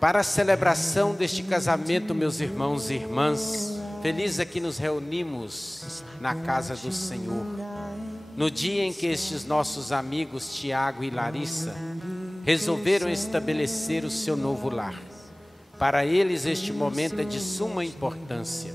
Para a celebração deste casamento, meus irmãos e irmãs, feliz é que nos reunimos na casa do Senhor. No dia em que estes nossos amigos Tiago e Larissa resolveram estabelecer o seu novo lar. Para eles, este momento é de suma importância.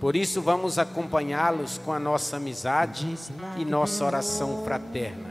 Por isso, vamos acompanhá-los com a nossa amizade e nossa oração fraterna.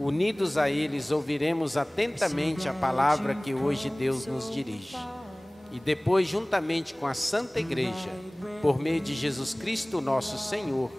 Unidos a eles, ouviremos atentamente a palavra que hoje Deus nos dirige. E depois, juntamente com a Santa Igreja, por meio de Jesus Cristo, nosso Senhor,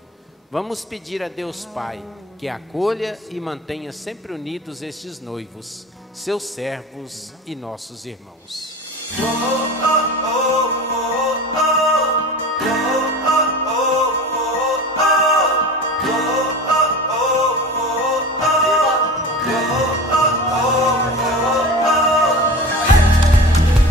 vamos pedir a Deus Pai que acolha e mantenha sempre unidos estes noivos, seus servos e nossos irmãos. Oh, oh,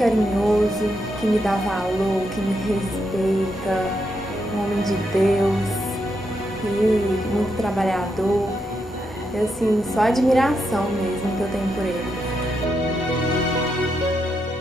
carinhoso, que me dá valor, que me respeita, um homem de Deus e muito trabalhador. E assim, só admiração mesmo que eu tenho por ele.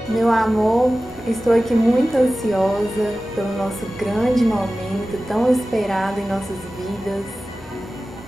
Meu amor, estou aqui muito ansiosa pelo nosso grande momento, tão esperado em nossas vidas,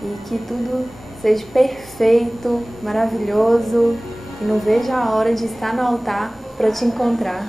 e que tudo seja perfeito, maravilhoso, e não vejo a hora de estar no altar para te encontrar.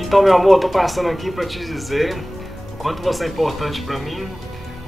Então, meu amor, eu tô passando aqui para te dizer o quanto você é importante para mim,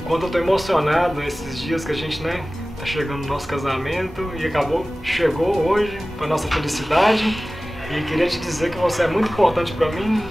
o quanto eu tô emocionado esses dias que a gente, né, tá chegando no nosso casamento e acabou, chegou hoje para nossa felicidade. E queria te dizer que você é muito importante para mim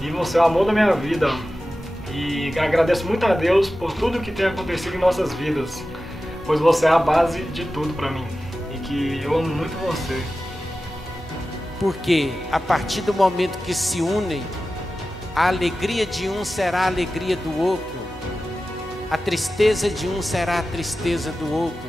e você é o amor da minha vida. E agradeço muito a Deus por tudo que tem acontecido em nossas vidas, pois você é a base de tudo para mim e que eu amo muito você. Porque a partir do momento que se unem, a alegria de um será a alegria do outro a tristeza de um será a tristeza do outro.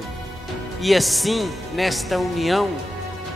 E assim, nesta união,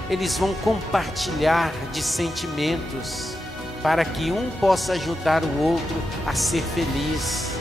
eles vão compartilhar de sentimentos para que um possa ajudar o outro a ser feliz.